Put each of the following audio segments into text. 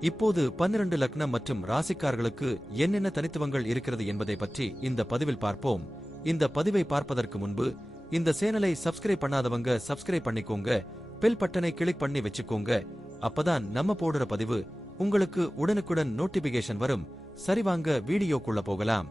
இப்போது பன்னிரண்டு லக்னம் மற்றும் ராசிக்காரர்களுக்கு என்னென்ன தனித்துவங்கள் இருக்கிறது என்பதை பற்றி இந்த பதிவில் பார்ப்போம். இந்த பதிவை பார்ப்பதற்கு முன்பு இந்த சேனலை சப்ஸ்கிரைப் பண்ணாதவங்க சப்ஸ்கிரைப் பண்ணிக்கோங்க பெல் பட்டனை கிளிக் பண்ணி வச்சுக்கோங்க. அப்பதான் நம்ம போடுற பதிவு உங்களுக்கு உடனுக்குடன் நோட்டிபிகேஷன் வரும். சரிவாங்க வீடியோக்குள்ள போகலாம்.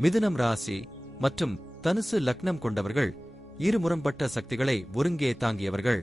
மிதுனம் ராசி மற்றும் தனுசு லக்னம் கொண்டவர்கள் இருமுறம்பட்ட சக்திகளை ஒருங்கே தாங்கியவர்கள்.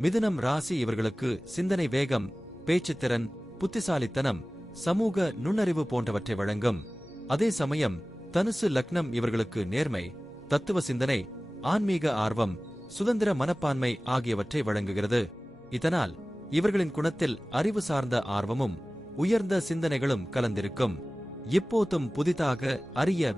மிதுனம் ராசி இவர்களுக்கு சிந்தனை வேகம் பேச்சுத்திறன் புத்திசாலித்தனம் சமூக நுண்ணறிவு போன்றவற்றை வழங்கும். அதே சமயம் தனுசு லக்னம் இவர்களுக்கு நேர்மை தத்துவ சிந்தனை ஆன்மீக ஆர்வம் சுதந்திர மனப்பான்மை ஆகியவற்றை வழங்குகிறது. இதனால் இவர்களின் குணத்தில் அறிவு சார்ந்த ஆர்வமும் உயர்ந்த சிந்தனைகளும் கலந்திருக்கும். இப்போதும் புதிதாக அறிய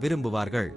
விரும்புவார்கள்.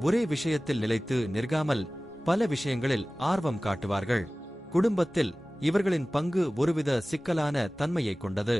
ஒரே விஷயத்தில் நிலைத்து நிற்காமல் பல விஷயங்களில் ஆர்வம் காட்டுவார்கள். குடும்பத்தில் இவர்களின் பங்கு ஒருவித சிக்கலான தன்மையை கொண்டது.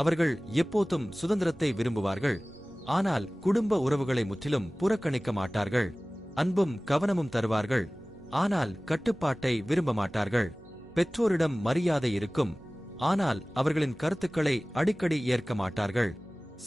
அவர்கள் எப்போதும் சுதந்திரத்தை விரும்புவார்கள். ஆனால் குடும்ப உறவுகளை முற்றிலும் புறக்கணிக்க மாட்டார்கள். அன்பும் கவனமும் தருவார்கள். ஆனால் கட்டுப்பாட்டை விரும்ப மாட்டார்கள். பெற்றோரிடம் மரியாதை இருக்கும். ஆனால் அவர்களின் கருத்துக்களை அடிக்கடி ஏற்க மாட்டார்கள்.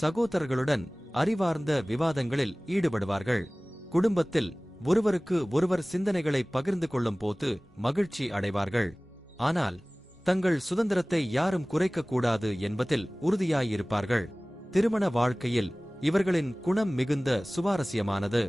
சகோதரர்களுடன் அறிவார்ந்த விவாதங்களில் ஈடுபடுவார்கள். குடும்பத்தில் ஒருவருக்கு ஒருவர் சிந்தனைகளை பகிர்ந்து கொள்ளும் போது மகிழ்ச்சி அடைவார்கள். ஆனால் தங்கள் சுதந்திரத்தை யாரும் குறைக்கக்கூடாது என்பதில் உறுதியாயிருப்பார்கள். திருமண வாழ்க்கையில் இவர்களின் குணம் மிகுந்த சுவாரஸ்யமானது.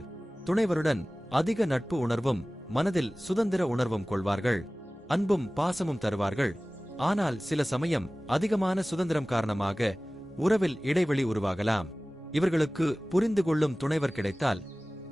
துணைவருடன் அதிக நட்பு உணர்வும் மனதில் சுதந்திர உணர்வும் கொள்வார்கள். அன்பும் பாசமும் தருவார்கள். ஆனால் சில சமயம் அதிகமான சுதந்திரம் காரணமாக உறவில் இடைவெளி உருவாகலாம். இவர்களுக்கு புரிந்து கொள்ளும் துணைவர் கிடைத்தால்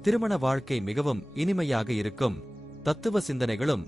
திருமண வாழ்க்கை மிகவும் இனிமையாக இருக்கும். தத்துவ சிந்தனைகளும்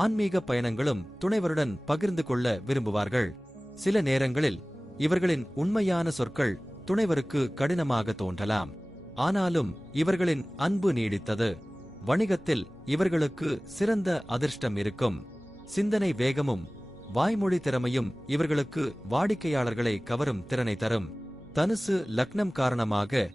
ஆன்மீக பயணங்களும் துணைவருடன் பகிர்ந்து கொள்ள விரும்புவார்கள். சில நேரங்களில் இவர்களின் உண்மையான சொற்கள் துணைவருக்கு கடினமாக தோன்றலாம். ஆனாலும் இவர்களின் அன்பு நீடித்தது. வணிகத்தில் இவர்களுக்கு சிறந்த அதிர்ஷ்டம் இருக்கும். சிந்தனை வேகமும் வாய்மொழி திறமையும் இவர்களுக்கு வாடிக்கையாளர்களை கவரும் திறனை தரும். தனுசு லக்னம் காரணமாக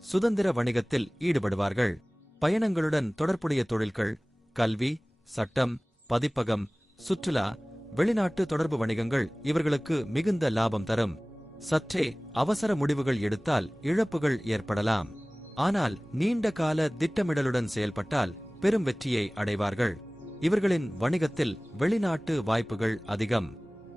சுதந்திர வணிகத்தில் ஈடுபடுவார்கள். பயணங்களுடன் தொடர்புடைய தொழில்கள் கல்வி சட்டம் பதிப்பகம் சுற்றுலா வெளிநாட்டு தொடர்பு வணிகங்கள் இவர்களுக்கு மிகுந்த லாபம் தரும். சற்றே அவசர முடிவுகள் எடுத்தால் இழப்புகள் ஏற்படலாம். ஆனால் நீண்ட கால திட்டமிடலுடன் செயல்பட்டால் பெரும் வெற்றியை அடைவார்கள். இவர்களின் வணிகத்தில் வெளிநாட்டு வாய்ப்புகள் அதிகம்.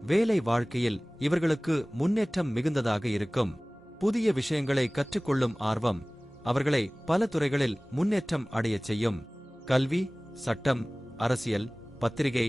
வேலை வாழ்க்கையில் இவர்களுக்கு முன்னேற்றம் மிகுந்ததாக இருக்கும். புதிய விஷயங்களை கற்றுக்கொள்ளும் ஆர்வம் அவர்களை பல துறைகளில் முன்னேற்றம் அடையச் செய்யும். கல்வி சட்டம் அரசியல் பத்திரிகை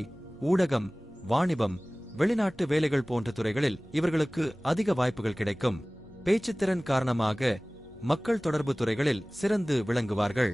ஊடகம் வாணிபம் வெளிநாட்டு வேலைகள் போன்ற துறைகளில் இவர்களுக்கு அதிக வாய்ப்புகள் கிடைக்கும். பேச்சுத்திறன் காரணமாக மக்கள் தொடர்பு துறைகளில் சிறந்து விளங்குவார்கள்.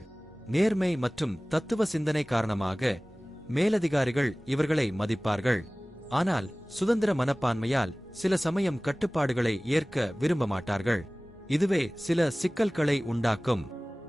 நேர்மை மற்றும் தத்துவ சிந்தனை காரணமாக மேலதிகாரிகள் இவர்களை மதிப்பார்கள். ஆனால் சுதந்திர மனப்பான்மையால் சில சமயம் கட்டுப்பாடுகளை ஏற்க விரும்ப மாட்டார்கள். இதுவே சில சிக்கல்களை உண்டாக்கும்.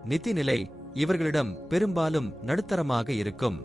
நிதிநிலை இவர்களிடம் பெரும்பாலும் நடுத்தரமாக இருக்கும்.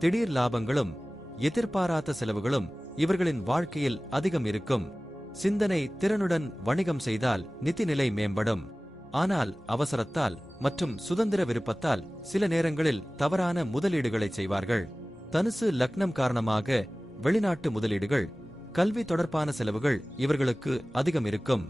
திடீர் லாபங்களும் எதிர்பாராத செலவுகளும் இவர்களின் வாழ்க்கையில் அதிகம் இருக்கும். சிந்தனை திறனுடன் வணிகம் செய்தால் நிதிநிலை மேம்படும். ஆனால் அவசரத்தால் மற்றும் சுதந்திர விருப்பத்தால் சில நேரங்களில் தவறான முதலீடுகளை செய்வார்கள். தனுசு லக்னம் காரணமாக வெளிநாட்டு முதலீடுகள் கல்வி தொடர்பான செலவுகள் இவர்களுக்கு அதிகம் இருக்கும்.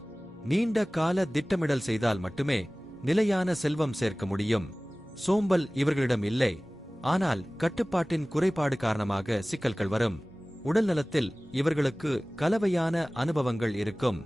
நீண்ட கால திட்டமிடல் செய்தால் மட்டுமே நிலையான செல்வம் சேர்க்க முடியும். சோம்பல் இவர்களிடம் இல்லை. ஆனால் கட்டுப்பாட்டின் குறைபாடு காரணமாக சிக்கல்கள் வரும். உடல் நலத்தில் இவர்களுக்கு கலவையான அனுபவங்கள் இருக்கும்.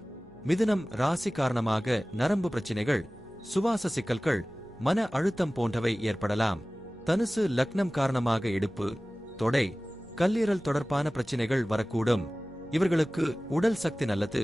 மிதுனம் ராசி காரணமாக நரம்பு பிரச்சினைகள் சுவாச சிக்கல்கள் மன அழுத்தம் போன்றவை ஏற்படலாம். தனுசு லக்னம் காரணமாக இடுப்பு தொடை கல்லீரல் தொடர்பான பிரச்சினைகள் வரக்கூடும். இவர்களுக்கு உடல் சக்தி நல்லது.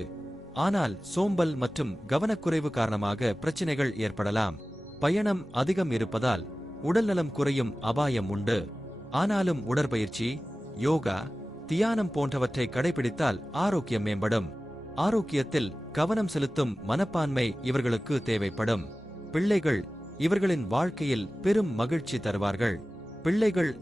ஆனால் சோம்பல் மற்றும் கவனக்குறைவு காரணமாக பிரச்சினைகள் ஏற்படலாம். பயணம் அதிகம் இருப்பதால் உடல்நலம் குறையும் அபாயம் உண்டு. ஆனாலும் உடற்பயிற்சி யோகா தியானம் போன்றவற்றை கடைபிடித்தால் ஆரோக்கியம் மேம்படும். ஆரோக்கியத்தில் கவனம் செலுத்தும் மனப்பான்மை இவர்களுக்கு தேவைப்படும். பிள்ளைகள் இவர்களின் வாழ்க்கையில் பெரும் மகிழ்ச்சி தருவார்கள். பிள்ளைகள்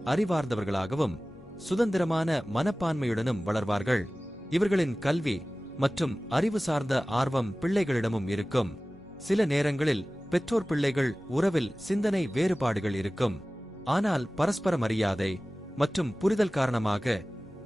அறிவார்ந்தவர்களாகவும் சுதந்திரமான மனப்பான்மையுடனும் வளர்வார்கள். இவர்களின் கல்வி மற்றும் அறிவு சார்ந்த ஆர்வம் பிள்ளைகளிடமும் இருக்கும். சில நேரங்களில் பெற்றோர் பிள்ளைகள் உறவில் சிந்தனை வேறுபாடுகள் இருக்கும். ஆனால் பரஸ்பர மரியாதை மற்றும் புரிதல் காரணமாக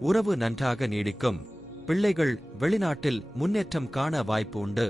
உறவு நன்றாக நீடிக்கும். பிள்ளைகள் வெளிநாட்டில் முன்னேற்றம் காண வாய்ப்பு உண்டு.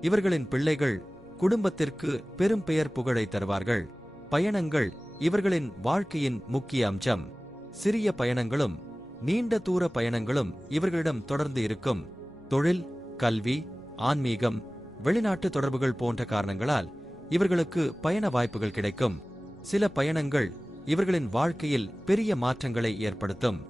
இவர்களின் பிள்ளைகள் குடும்பத்திற்கு பெரும் பெயர் புகழை தருவார்கள். பயணங்கள் இவர்களின் வாழ்க்கையின் முக்கிய அம்சம். சிறிய பயணங்களும் நீண்ட தூர பயணங்களும் இவர்களிடம் தொடர்ந்து இருக்கும். தொழில் கல்வி ஆன்மீகம் வெளிநாட்டு தொடர்புகள் போன்ற காரணங்களால் இவர்களுக்கு பயண வாய்ப்புகள் கிடைக்கும். சில பயணங்கள் இவர்களின் வாழ்க்கையில் பெரிய மாற்றங்களை ஏற்படுத்தும்.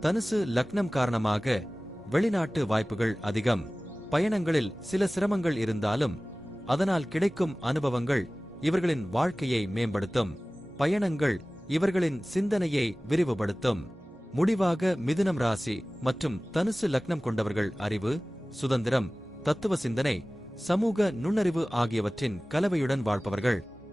தனுசு லக்னம் காரணமாக வெளிநாட்டு வாய்ப்புகள் அதிகம். பயணங்களில் சில சிரமங்கள் இருந்தாலும் அதனால் கிடைக்கும் அனுபவங்கள் இவர்களின் வாழ்க்கையை மேம்படுத்தும். பயணங்கள் இவர்களின் சிந்தனையை விரிவுபடுத்தும். முடிவாக மிதுனம் ராசி மற்றும் தனுசு லக்னம் கொண்டவர்கள் அறிவு சுதந்திரம் தத்துவ சிந்தனை சமூக நுண்ணறிவு ஆகியவற்றின் கலவையுடன் வாழ்பவர்கள்.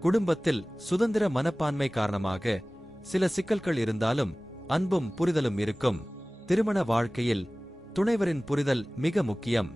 குடும்பத்தில் சுதந்திர மனப்பான்மை காரணமாக சில சிக்கல்கள் இருந்தாலும் அன்பும் புரிதலும் இருக்கும். திருமண வாழ்க்கையில் துணைவரின் புரிதல் மிக முக்கியம்.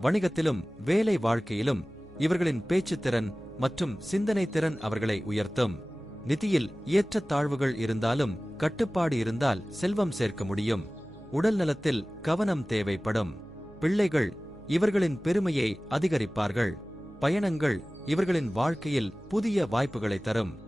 வணிகத்திலும் வேலை வாழ்க்கையிலும் இவர்களின் பேச்சுத்திறன் மற்றும் சிந்தனை திறன் அவர்களை உயர்த்தும். நிதியில் ஏற்றத்தாழ்வுகள் இருந்தாலும் கட்டுப்பாடு இருந்தால் செல்வம் சேர்க்க முடியும். உடல் நலத்தில் கவனம் தேவைப்படும். பிள்ளைகள் இவர்களின் பெருமையை அதிகரிப்பார்கள். பயணங்கள் இவர்களின் வாழ்க்கையில் புதிய வாய்ப்புகளை தரும்.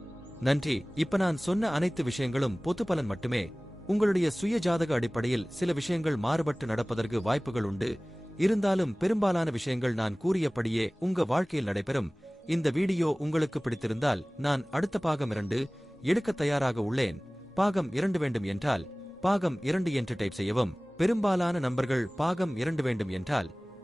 நன்றி. இப்ப நான் சொன்ன அனைத்து விஷயங்களும் பொத்து பலன் மட்டுமே. உங்களுடைய சுய ஜாதக அடிப்படையில் சில விஷயங்கள் மாறுபட்டு நடப்பதற்கு வாய்ப்புகள் உண்டு. இருந்தாலும் பெரும்பாலான விஷயங்கள் நான் கூறியபடியே உங்க வாழ்க்கையில் நடைபெறும். இந்த வீடியோ உங்களுக்கு பிடித்திருந்தால் நான் அடுத்த பாகம் இரண்டு எடுக்க தயாராக உள்ளேன். பாகம் இரண்டு வேண்டும் என்றால் பாகம் இரண்டு என்று டைப் செய்யவும். பெரும்பாலான நம்பர்கள் பாகம் இரண்டு வேண்டும் என்றால்